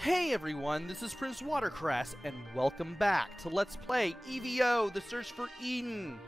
Hey everyone, this is Prince Watercress, and welcome back to Let's Play EVO, The Search for Eden.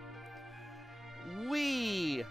We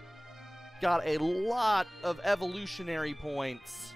got a lot of evolutionary points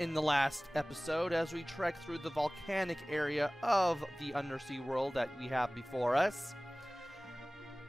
in the last episode as we trek through the volcanic area of the undersea world that we have before us.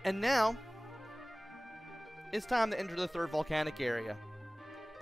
And now, it's time to enter the third volcanic area.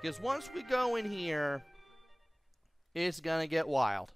Because once we go in here, it's gonna get wild.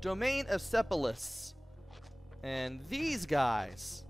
Domain of Cephalus. And these guys,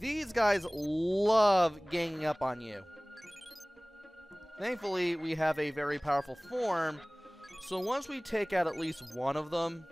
these guys love ganging up on you. Thankfully, we have a very powerful form, so once we take out at least one of them,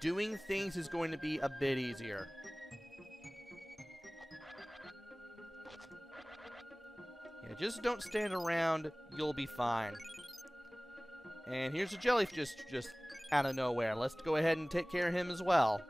doing things is going to be a bit easier. Yeah, just don't stand around, you'll be fine. And here's a jellyfish just, just out of nowhere. Let's go ahead and take care of him as well.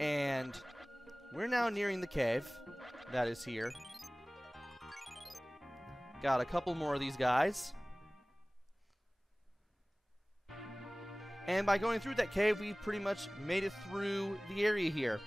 And we're now nearing the cave that is here. Got a couple more of these guys. And by going through that cave, we pretty much made it through the area here.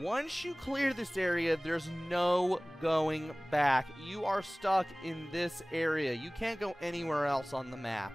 Once you clear this area, there's no going back. You are stuck in this area. You can't go anywhere else on the map.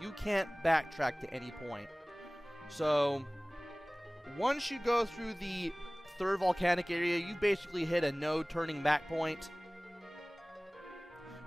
You can't backtrack to any point. So, once you go through the third volcanic area, you basically hit a no turning back point.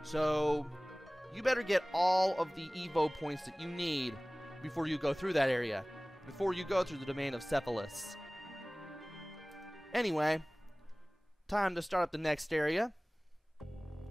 So, you better get all of the Evo points that you need before you go through that area before you go through the domain of Cephalus. Anyway, time to start up the next area,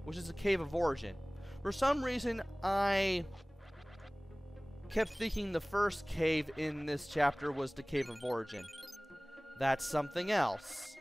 which is the Cave of Origin. For some reason, I kept thinking the first cave in this chapter was the Cave of Origin. That's something else.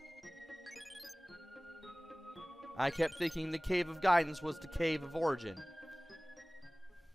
I kept thinking the Cave of Guidance was the Cave of Origin.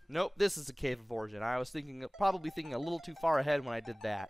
Nope, this is a Cave of Origin. I was thinking, probably thinking a little too far ahead when I did that.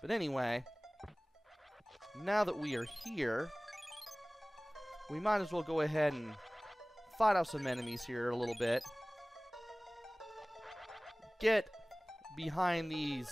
But anyway, now that we are here, we might as well go ahead and fight off some enemies here a little bit. Get behind these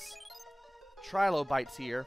trilobites here.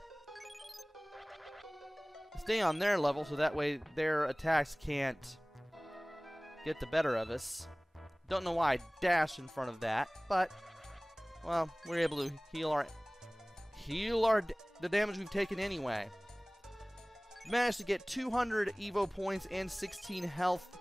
Stay on their level so that way their attacks can't get the better of us. Don't know why I dashed in front of that, but, well, we're able to heal our, heal our, the damage we've taken anyway. Managed to get 200 Evo points and 16 health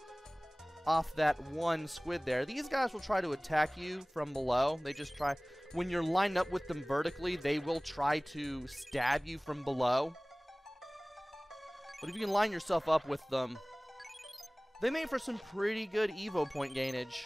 off that one squid there. These guys will try to attack you from below. They just try, when you're lined up with them vertically, they will try to stab you from below. But if you can line yourself up with them, they make for some pretty good Evo point gainage.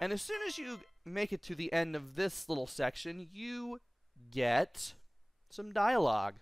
And as soon as you make it to the end of this little section, you get some dialogue.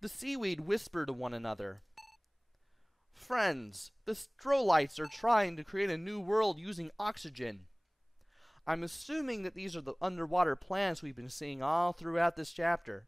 The seaweed whisper to one another. Friends, the Strolites are trying to create a new world using oxygen. I'm assuming that these are the underwater plants we've been seeing all throughout this chapter.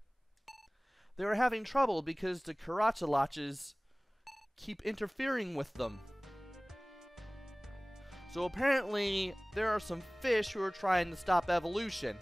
They are having trouble because the Kuraselaches keep interfering with them. So apparently, there are some fish who are trying to stop evolution.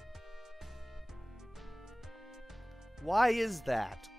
Why is that?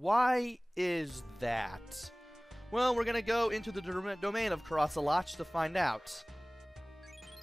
Why is that? Well, we're going to go into the domain of Kuraselache to find out.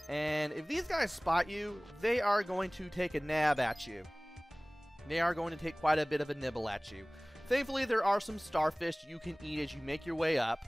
And if these guys spot you, they are going to take a nab at you. They are going to take quite a bit of a nibble at you. Thankfully, there are some starfish you can eat as you make your way up,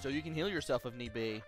so you can heal yourself if need be.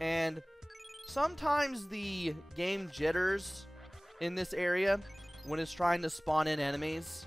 And sometimes the game jitters in this area when it's trying to spawn in enemies.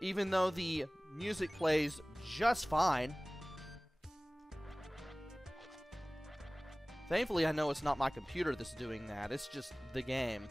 Even though the music plays just fine. Thankfully, I know it's not my computer that's doing that. It's just the game.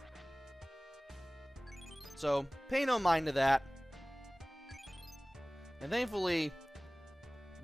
So, pay no mind to that. And thankfully,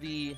the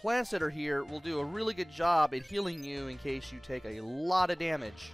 plants that are here will do a really good job at healing you in case you take a lot of damage.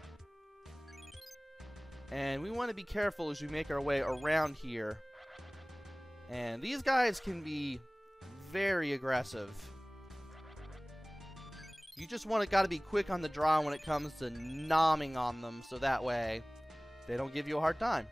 And we want to be careful as we make our way around here. And these guys can be very aggressive. You just want to got to be quick on the draw when it comes to nomming on them, so that way they don't give you a hard time.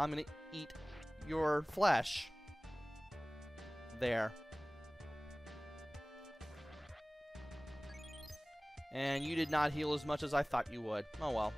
I'm gonna eat your flesh. There. And you did not heal as much as I thought you would. Oh well.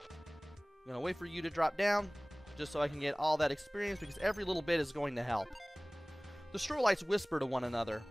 I'm gonna wait for you to drop down, just so I can get all that experience, because every little bit is going to help. The Strolites whisper to one another.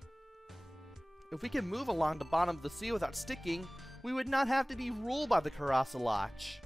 If we can move along the bottom of the sea without sticking, we would not have to be ruled by the Kuraselache.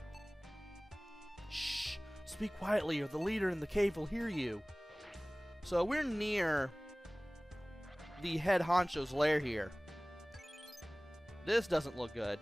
Shh! Speak quietly or the leader in the cave will hear you. So we're near the head honcho's lair here. This doesn't look good.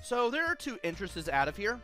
So there are two entrances out of here.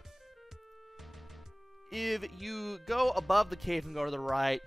If you go above the cave and go to the right,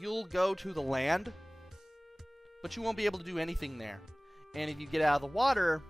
you'll go to the land, but you won't be able to do anything there. And if you get out of the water,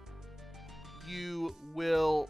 you will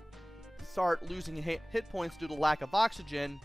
start losing hit, points due to lack of oxygen,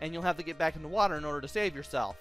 and you'll have to get back in the water in order to save yourself.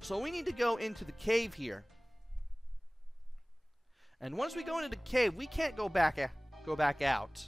So we need to go into the cave here. And once we go into the cave, we can't go back go back out.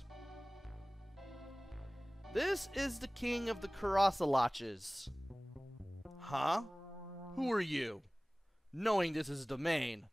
This is the king of the Kuraselaches. Huh? Who are you? Knowing this is the domain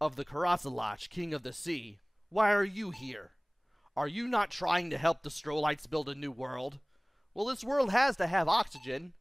of the Kuraselache, king of the sea, why are you here? Are you not trying to help the Strolites build a new world? Well, this world has to have oxygen.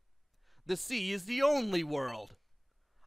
The sea is the only world.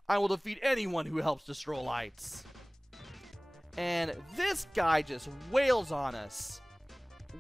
I will defeat anyone who helps the Strolites. And this guy just wails on us.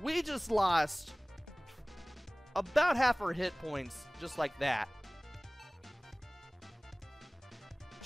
We just lost about half our hit points just like that.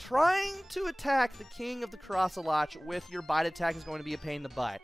Trying to attack the king of the Kuraselache with your bite attack is going to be a pain in the butt.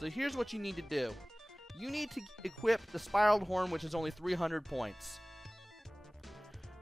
So here's what you need to do. You need to equip the Spiraled Horn, which is only 300 points.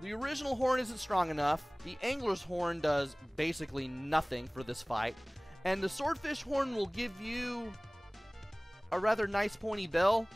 The original horn isn't strong enough. The Angler's Horn does basically nothing for this fight. And the Swordfish Horn will give you a rather nice pointy bill,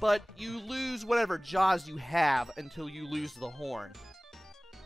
but you lose whatever jaws you have until you lose the horn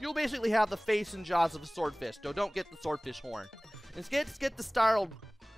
you'll basically have the face and jaws of a swordfish. So don't get the swordfish horn. Instead, get the spiral,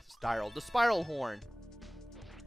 spiral, the spiral horn.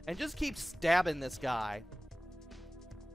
And just keep stabbing this guy.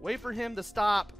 Wait for him to stop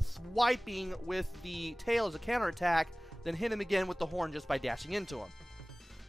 swiping with the tail as a counterattack, then hit him again with the horn just by dashing into him.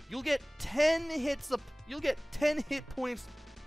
You'll get 10 hits up. You'll get 10 hit points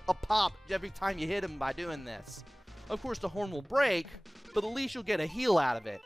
a pop every time you hit him by doing this. Of course, the horn will break, but at least you'll get a heal out of it.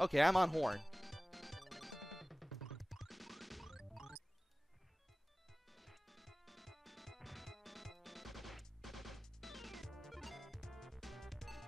Okay, I'm on horn.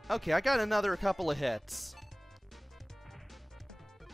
Okay, I got another couple of hits.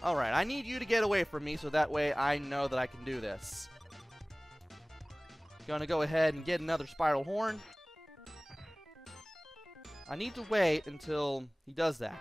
Alright, I need you to get away from me so that way I know that I can do this. Gonna go ahead and get another Spiral Horn. I need to wait until he does that.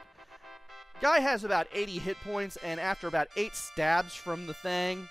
Guy has about 80 hit points, and after about 8 stabs from the thing,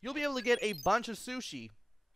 you'll be able to get a bunch of sushi.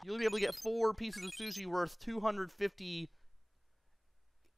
You'll be able to get 4 pieces of sushi worth 250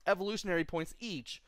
evolutionary points each.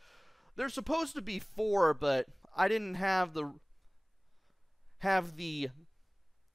There's supposed to be 4, but I didn't have the have the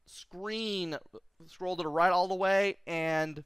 screen scroll to the right all the way, and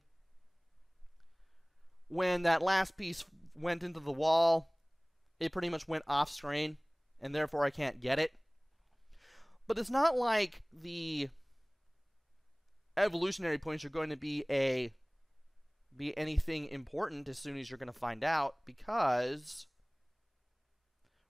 when that last piece went into the wall, it pretty much went off screen and therefore I can't get it. But it's not like the evolutionary points are going to be a be anything important as soon as you're going to find out because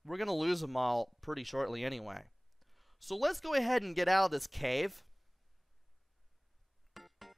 we're going to lose them all pretty shortly anyway. So let's go ahead and get out of this cave.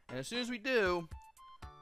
And as soon as we do,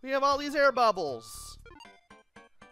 we have all these air bubbles.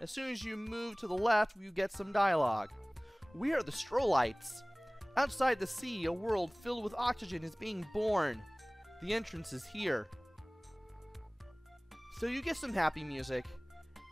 As soon as you move to the left, you get some dialogue. We are the Strolites. Outside the sea, a world filled with oxygen is being born. The entrance is here. So you get some happy music.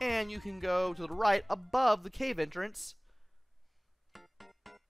And you can go to the right above the cave entrance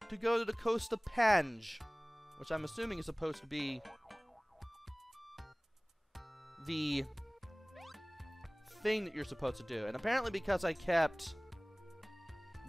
to go to the Coast of Pange, which I'm assuming is supposed to be the thing that you're supposed to do. And apparently because I kept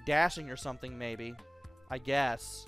dashing or something, maybe, I guess,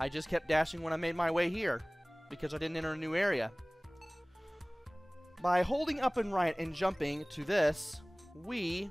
I just kept dashing when I made my way here because I didn't enter a new area. By holding up and right and jumping to this, we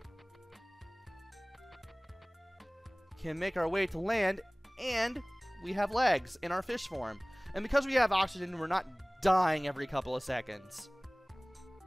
can make our way to land and we have legs in our fish form. And because we have oxygen, we're not dying every couple of seconds,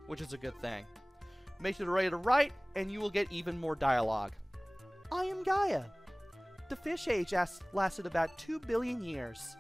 which is a good thing. Make it right to right, and you will get even more dialogue. I am Gaia. The fish age lasted about 2 billion years.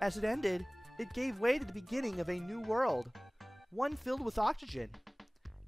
As it ended, it gave way to the beginning of a new world, one filled with oxygen.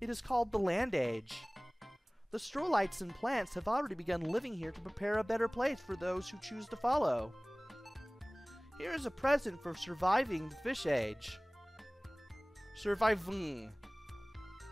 It is called the Land Age. The Strolites and plants have already begun living here to prepare a better place for those who choose to follow. Here is a present for surviving the fish age. Surviving.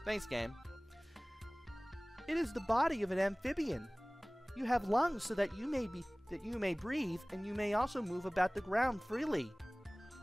Thanks, game. It is the body of an amphibian. You have lungs so that you may be that you may breathe and you may also move about the ground freely.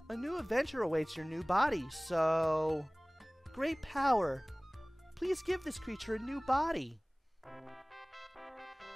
A new adventure awaits your new body, so great power. Please give this creature a new body.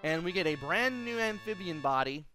And we get a brand new amphibian body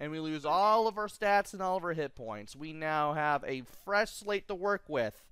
and we lose all of our stats and all of our hit points. We now have a fresh slate to work with.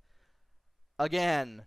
Again.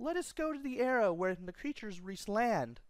Let us go to the era where the creatures reach land.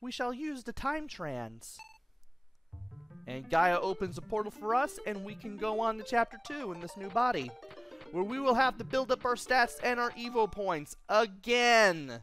We shall use the time trans. And Gaia opens a portal for us, and we can go on to chapter 2 in this new body, where we will have to build up our stats and our Evo points again.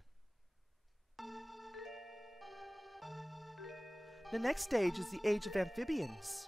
The next stage is the age of amphibians.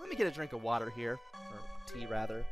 Let me get a drink of water here. Or tea, rather.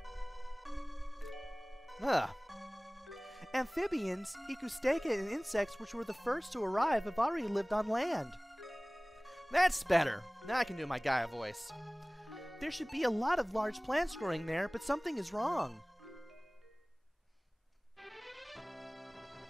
Ah. Amphibians, Ikustega, and insects, which were the first to arrive, have already lived on land. That's better. Now I can do my Gaia voice. There should be a lot of large plants growing there, but something is wrong.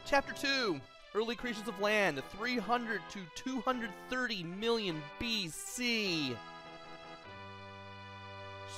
Chapter 2 Early creatures of land, 300 to 230 million BC.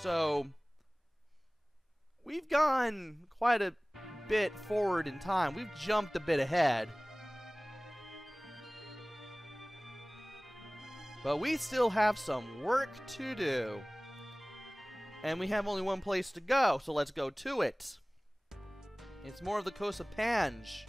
So, we've gone quite a bit forward in time. We've jumped a bit ahead. But we still have some work to do. And we have only one place to go, so let's go to it. It's more of the coast of Pange.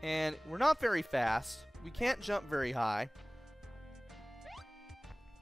And we're not very fast. We can't jump very high.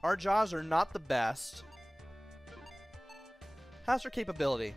Our jaws are not the best. Our capability?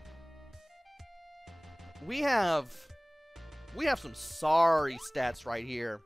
We have... We have some sorry stats right here.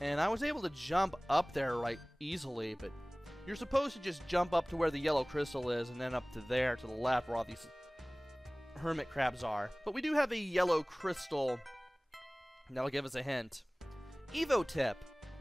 And I was able to jump up there right easily, but you're supposed to just jump up to where the yellow crystal is and then up to there to the left where all these hermit crabs are. But we do have a yellow crystal. That'll give us a hint. Evo tip.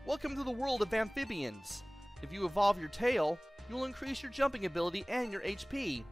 Welcome to the world of amphibians. If you evolve your tail, you'll increase your jumping ability and your HP.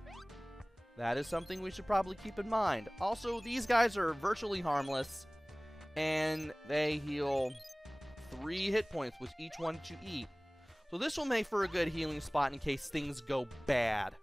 That is something we should probably keep in mind. Also, these guys are virtually harmless, and they heal three hit points with each one that you eat. So this will make for a good healing spot in case things go bad.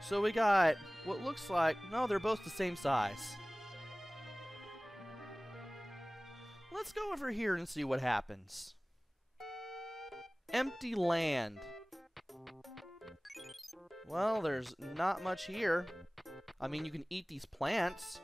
So we got what looks like... No, they're both the same size. Let's go over here and see what happens. Empty land. Well, there's not much here. I mean, you can eat these plants.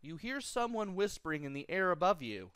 You hear someone whispering in the air above you.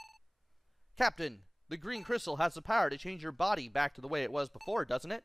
Captain, the green crystal has the power to change your body back to the way it was before, doesn't it?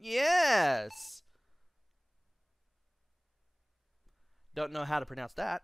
Yes! Don't know how to pronounce that.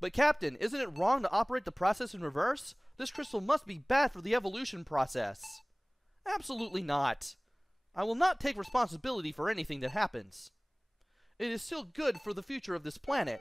But Captain, isn't it wrong to operate the process in reverse? This crystal must be bad for the evolution process. Absolutely not. I will not take responsibility for anything that happens. It is still good for the future of this planet.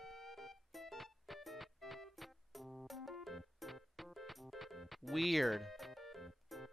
Weird.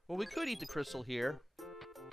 Well, we could eat the crystal here.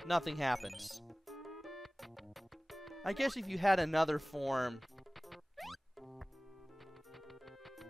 Nothing happens. I guess if you had another form,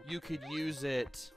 you could use it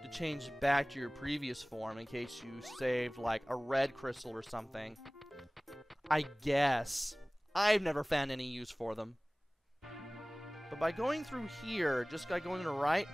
to change back to your previous form in case you saved, like, a red crystal or something. I guess. I've never found any use for them. But by going through here, just by going to the right,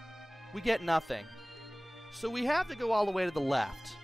we get nothing. So we have to go all the way to the left.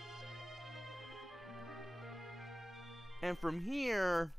And from here,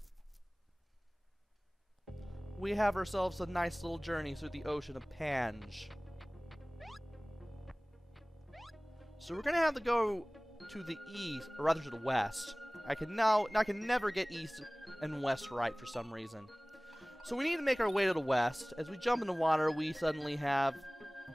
we have ourselves a nice little journey through the ocean of Pange. So we're gonna have to go to the east, or rather to the west. I can now, I can never get east and west right for some reason. So we need to make our way to the west. As we jump in the water, we suddenly have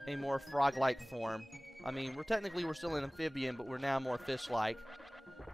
a more frog-like form. I mean, we're technically, we're still an amphibian, but we're now more fish-like.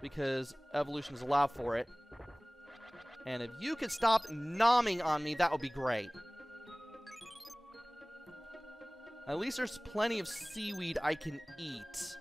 Because evolution has allowed for it. And if you could stop nomming on me, that would be great. At least there's plenty of seaweed I can eat.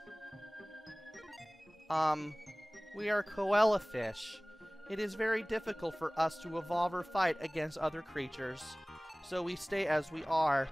Um, we are koala fish. It is very difficult for us to evolve or fight against other creatures. So we stay as we are.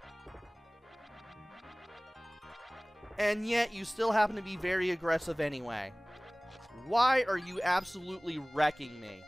And yet, you still happen to be very aggressive anyway. Why are you absolutely wrecking me?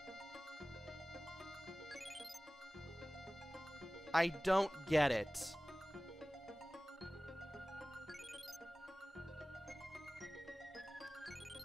I don't get it.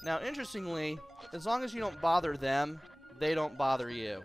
Now, interestingly, as long as you don't bother them, they don't bother you.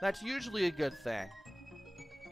That's usually a good thing.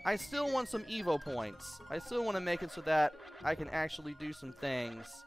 I still want some Evo points. I still want to make it so that I can actually do some things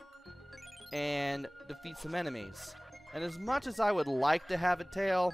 and defeat some enemies. And as much as I would like to have a tail,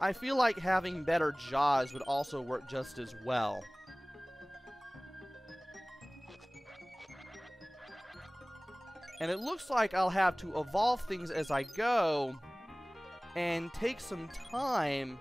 I feel like having better jaws would also work just as well. And it looks like I'll have to evolve things as I go and take some time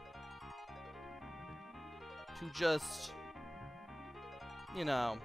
to just, you know,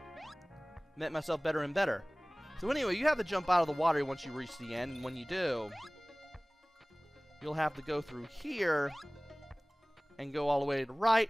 make myself better and better. So anyway, you have to jump out of the water once you reach the end, and when you do, you'll have to go through here and go all the way to the right,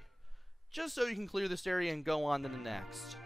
just so you can clear this area and go on to the next.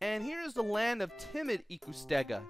And here's the land of timid Ikustega.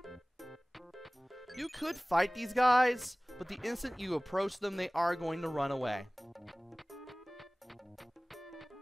You could fight these guys, but the instant you approach them, they are going to run away.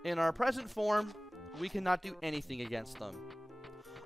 In our present form, we cannot do anything against them.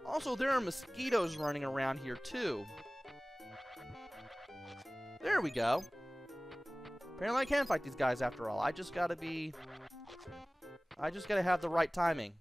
Also, there are mosquitoes running around here, too. There we go. Apparently I can fight these guys after all. I just gotta be... I just gotta have the right timing.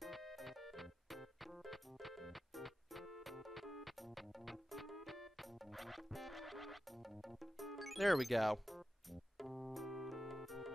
There we go.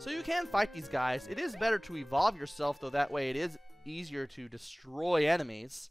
So you can fight these guys. It is better to evolve yourself, though that way it is easier to destroy enemies.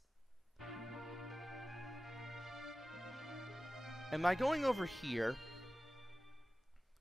And by going over here,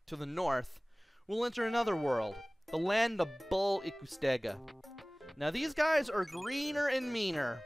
to the north, we'll enter another world, the land of Bull Ikustega. Now these guys are greener and meaner.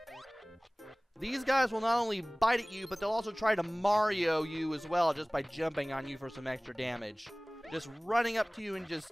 These guys will not only bite at you, but they'll also try to Mario you as well, just by jumping on you for some extra damage. Just running up to you and just...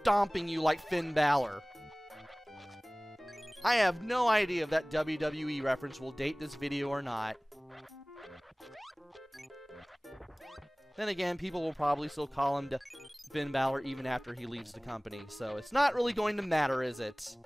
stomping you like Finn Balor. I have no idea if that WWE reference will date this video or not. Then again, people will probably still call him Finn Balor even after he leaves the company, so it's not really going to matter, is it?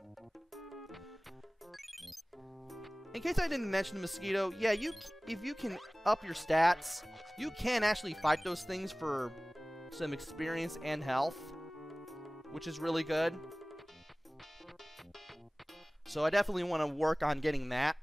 In case I didn't mention the mosquito, yeah, you if you can up your stats, you can actually fight those things for some experience and health, which is really good. So I definitely want to work on getting that.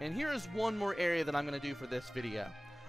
And here is one more area that I'm going to do for this video.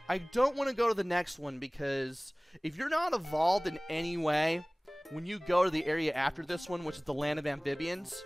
I don't want to go to the next one because if you're not evolved in any way, when you go to the area after this one, which is the land of amphibians,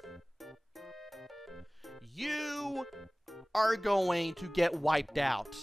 you are going to get wiped out.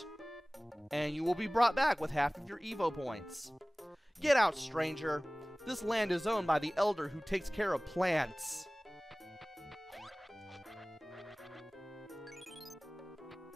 And you will be brought back with half of your Evo points. Get out, stranger. This land is owned by the Elder who takes care of plants.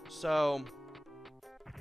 So...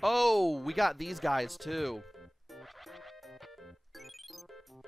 Oh, we got these guys too.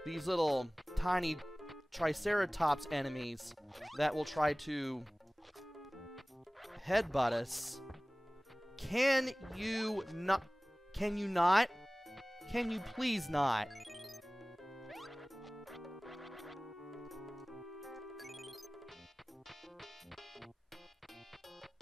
These little tiny Triceratops enemies that will try to headbutt us. Can you not? Can you not? Can you please not?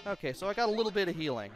Okay, so I got a little bit of healing.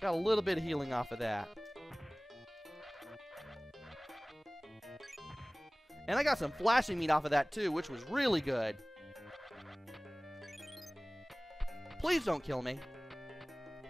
Got a little bit of healing off of that. And I got some flashing meat off of that too, which was really good. Please don't kill me.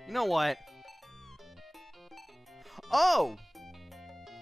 You know what? Oh!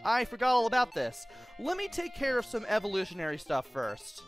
I forgot all about this. Let me take care of some evolutionary stuff first.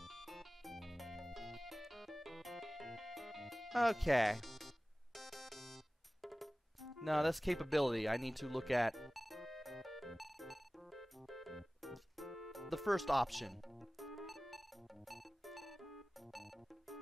Okay. No, that's capability. I need to look at the first option.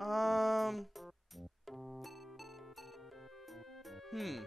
Um... Hmm.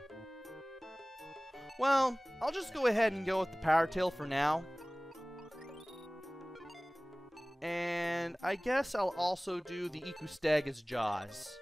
Well, I'll just go ahead and go with the Power Tail for now. And I guess I'll also do the Ikustega's Jaws.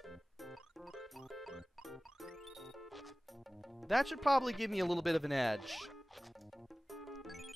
That should probably give me a little bit of an edge.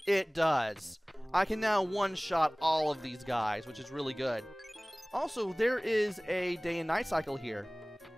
It does. I can now one-shot all of these guys, which is really good. Also, there is a day and night cycle here.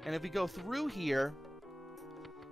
And if we go through here,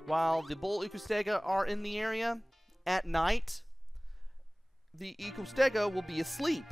while the Bull Ikustega are in the area, at night, the Ikustega will be asleep.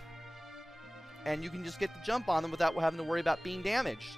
And you can just get the jump on them without having to worry about being damaged.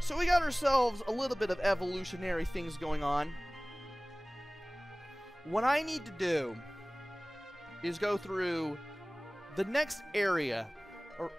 So we got ourselves a little bit of evolutionary things going on. What I need to do is go through the next area. Or,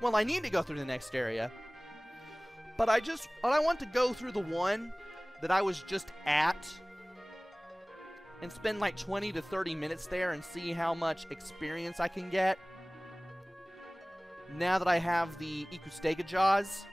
well, I need to go through the next area. But I just, I want to go through the one that I was just at and spend like 20 to 30 minutes there and see how much experience I can get now that I have the Ikustega Jaws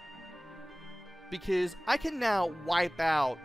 because I can now wipe out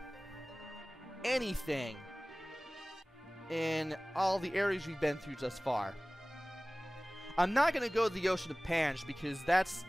anything in all the areas we've been through thus far. I'm not going to go to the Ocean of Pange because that's...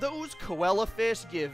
Those Koala fish give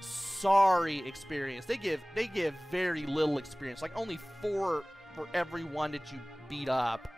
sorry experience. They give they give very little experience. Like only four for every one that you beat up.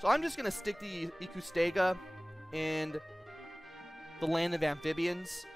So I'm just to stick the Ikustega and the Land of Amphibians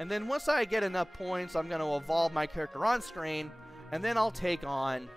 and then once I get enough points, I'm to evolve my character on screen, and then I'll take on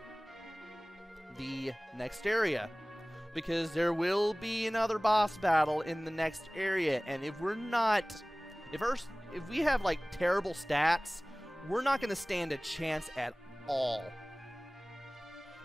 the next area. Because there will be another boss battle in the next area, and if we're not... If, our, if we have, like, terrible stats, we're not going to stand a chance at all.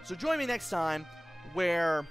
So join me next time, where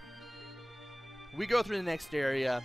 we go through the next area,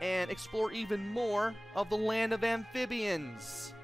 and explore even more of the land of amphibians.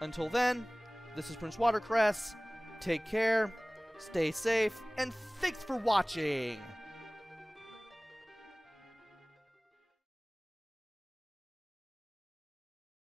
Until then, this is Prince Watercress. Take care, stay safe, and thanks for watching!